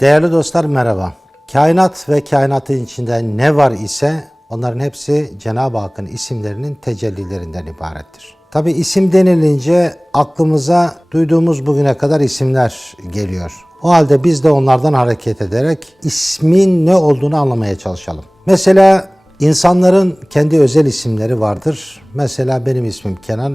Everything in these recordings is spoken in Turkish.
Değerli dostlar merhaba. Kainat ve kainatın içinde ne var ise onların hepsi Cenab-ı Hakk'ın isimlerinin tecellilerinden ibarettir. Tabi isim denilince aklımıza duyduğumuz bugüne kadar isimler geliyor. O halde biz de onlardan hareket ederek ismin ne olduğunu anlamaya çalışalım. Mesela insanların kendi özel isimleri vardır. Mesela benim ismim Kenan,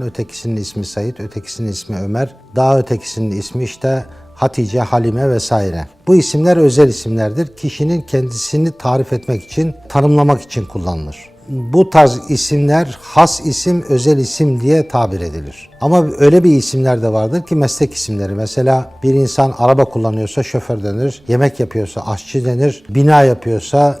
ötekisinin ismi Sait, ötekisinin ismi Ömer, daha ötekisinin ismi işte Hatice, Halime vesaire. Bu isimler özel isimlerdir. Kişinin kendisini tarif etmek için, tanımlamak için kullanılır. Bu tarz isimler has isim, özel isim diye tabir edilir. Ama öyle bir isimler de vardır ki meslek isimleri. Mesela bir insan araba kullanıyorsa şoför denir, yemek yapıyorsa aşçı denir, bina yapıyorsa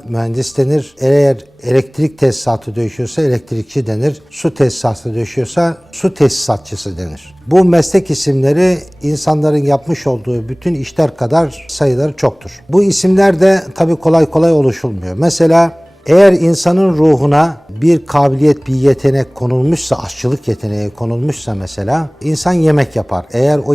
mühendis denir. Eğer elektrik tesisatı döşüyorsa elektrikçi denir, su tesisatı döşüyorsa su tesisatçısı denir. Bu meslek isimleri insanların yapmış olduğu bütün işler kadar sayıları çoktur. Bu isimler de tabii kolay kolay oluşulmuyor. Mesela eğer insanın ruhuna bir kabiliyet, bir yetenek konulmuşsa, aşçılık yeteneği konulmuşsa mesela insan yemek yapar. Eğer o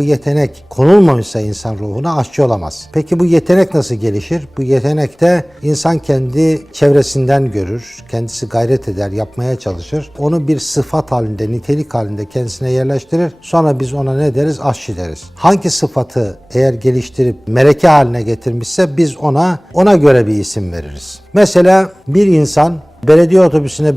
yetenek konulmamışsa insan ruhuna aşçı olamaz. Peki bu yetenek nasıl gelişir? Bu yetenek de insan kendi çevresinden görür, kendisi gayret eder, yapmaya çalışır. Onu bir sıfat halinde, nitelik halinde kendisine yerleştirir. Sonra biz ona ne deriz? Aşçı deriz. Hangi sıfatı eğer geliştirip meleke haline getirmişse biz ona ona göre bir isim veririz. Mesela bir insan belediye otobüsüne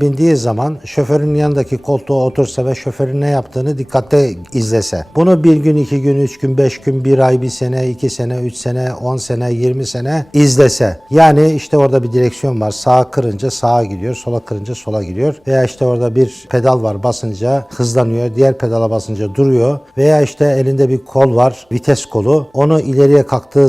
bindiği zaman şoförün yanındaki koltuğa otursa ve şoförün ne yaptığını dikkatle izlese. Bunu bir gün, iki gün, üç gün, beş gün, bir ay, bir sene, iki sene, üç sene, on sene, yirmi sene izlese. Yani işte orada bir direksiyon var. Sağa kırınca sağa gidiyor, sola kırınca sola gidiyor. Veya işte orada bir pedal var basınca hızlanıyor. Diğer pedala basınca duruyor. Veya işte elinde bir kol var, vites kolu. Onu ileriye kalktığı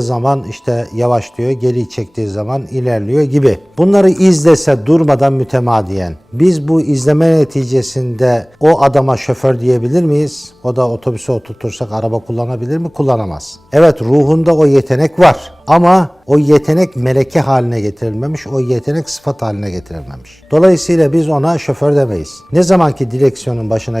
zaman işte yavaşlıyor, geri çektiği zaman ilerliyor gibi. Bunları izlese durmadan mütemadiyen. Biz bu izleme neticesinde o adama şoför diyebilir miyiz? O da otobüse oturtursak araba kullanabilir mi? Kullanamaz. Evet ruhunda o yetenek var ama o yetenek meleke haline getirilmemiş, o yetenek sıfat haline getirilmemiş. Dolayısıyla biz ona şoför demeyiz. Ne zaman ki direksiyonun başına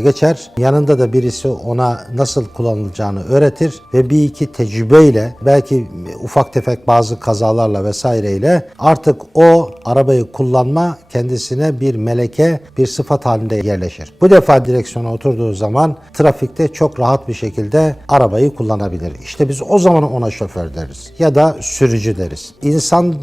geçer, yanında da birisi ona nasıl kullanılacağını öğretir ve bir iki tecrübeyle, belki ufak tefek bazı kazalarla vesaireyle artık o arabayı kullanma kendisine bir meleke, bir sıfat halinde yerleşir. Bu defa direksiyona oturduğu zaman trafikte çok rahat bir şekilde arabayı kullanabilir. İşte biz o zaman ona şoför deriz ya da sürücü deriz. İnsan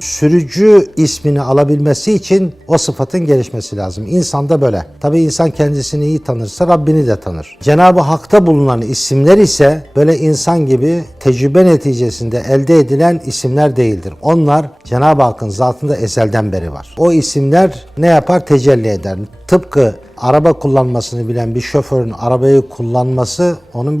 sürücü ismini alabilmesi için o sıfatın gelişmesi lazım. İnsan da böyle. Tabi insan kendisini iyi tanırsa Rabbini de tanır. Cenab-ı Hak'ta bulunan isimler ise böyle insan gibi tecrübe neticesinde elde edilen isimler değildir. Onlar Cenab-ı Hakk'ın zatında ezelden beri var. O isimler ne yapar? Tecelli eder. Tıpkı araba kullanmasını bilen bir şoförün arabayı kullanması onun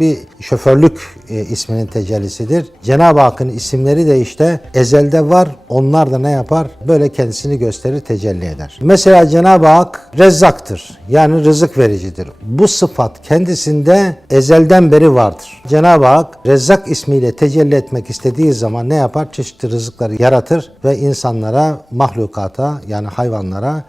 bir şoförlük e, isminin tecellisidir. Cenab-ı Hakk'ın isimleri de işte ezelde var. Onlar da ne yapar? Böyle kendisini gösterir, tecelli eder. Mesela Cenab-ı Hak rezzaktır. Yani rızık vericidir. Bu sıfat kendisinde ezelden beri vardır. Cenab-ı Hak rezzak ismiyle tecelli etmek istediği zaman ne yapar? Çeşitli rızıkları yaratır ve insanlara, mahlukata yani hayvanlara,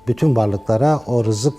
bütün varlıklara o rızık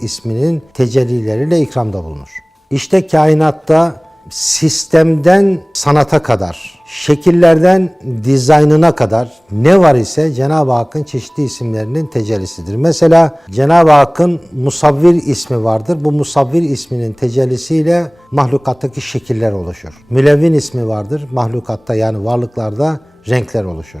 isminin tecellileriyle ikramda bulunur. İşte kainatta sistemden sanata kadar, şekillerden dizaynına kadar ne var ise Cenab-ı Hakk'ın çeşitli isimlerinin tecellisidir. Mesela Cenab-ı Hakk'ın Musavvir ismi vardır. Bu Musavvir isminin tecellisiyle mahlukattaki şekiller oluşur. Mülevvin ismi vardır. Mahlukatta yani varlıklarda renkler oluşur.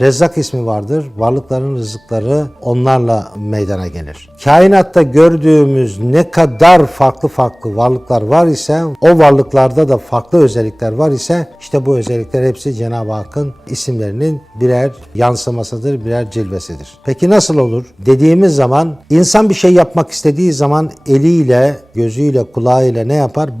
Rezzak ismi vardır. Varlıkların rızıkları onlarla meydana gelir. Kainatta gördüğümüz ne kadar farklı farklı varlıklar var ise o varlıklarda da farklı özellikler var ise işte bu özellikler hepsi Cenab-ı Hakk'ın isimlerinin birer yansımasıdır, birer cilvesidir. Peki nasıl olur? Dediğimiz zaman insan bir şey yapmak istediği zaman eliyle, gözüyle, kulağıyla ne yapar?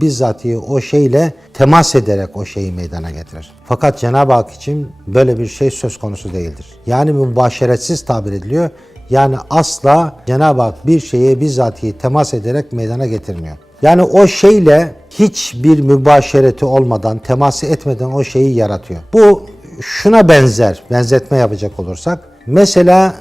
Bizzatihi o şeyle temas ederek o şeyi meydana getirir. Fakat Cenab-ı Hak için böyle bir şey söz konusu değildir. Yani mübaşeretsiz tabir ediliyor. Yani asla Cenab-ı Hak bir şeye bizzatihi temas ederek meydana getirmiyor. Yani o şeyle hiçbir mübaşereti olmadan, teması etmeden o şeyi yaratıyor. Bu şuna benzer, benzetme yapacak olursak. Mesela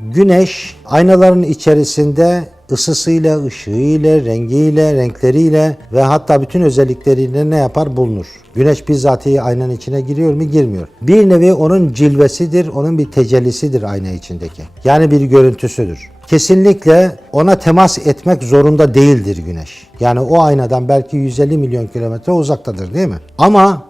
güneş aynaların içerisinde ısısıyla, ışığıyla, rengiyle, renkleriyle ve hatta bütün özellikleriyle ne yapar? Bulunur. Güneş bizzatihi aynanın içine giriyor mu? Girmiyor. Bir nevi onun cilvesidir, onun bir tecellisidir ayna içindeki. Yani bir görüntüsüdür. Kesinlikle ona temas etmek zorunda değildir güneş. Yani o aynadan belki 150 milyon kilometre uzaktadır değil mi? Ama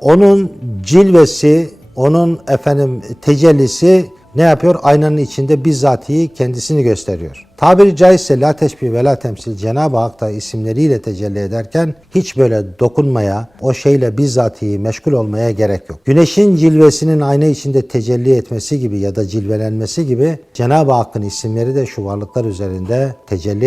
onun cilvesi, onun efendim tecellisi ne yapıyor? Aynanın içinde bizzatihi kendisini gösteriyor. Tabiri caizse la teşbih ve la temsil Cenab-ı Hak da isimleriyle tecelli ederken hiç böyle dokunmaya, o şeyle bizzatihi meşgul olmaya gerek yok. Güneşin cilvesinin ayna içinde tecelli etmesi gibi ya da cilvelenmesi gibi Cenab-ı Hakk'ın isimleri de şu varlıklar üzerinde tecelli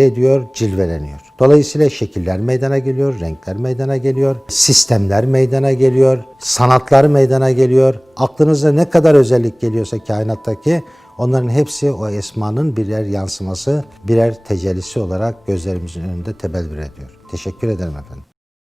ediyor, cilveleniyor. Dolayısıyla şekiller meydana geliyor, renkler meydana geliyor, sistemler meydana geliyor, sanatlar meydana geliyor. Aklınıza ne kadar özellik geliyorsa kainattaki onların hepsi o esmanın birer yansıması, birer tecellisi olarak gözlerimizin önünde tebellür ediyor. Teşekkür ederim efendim.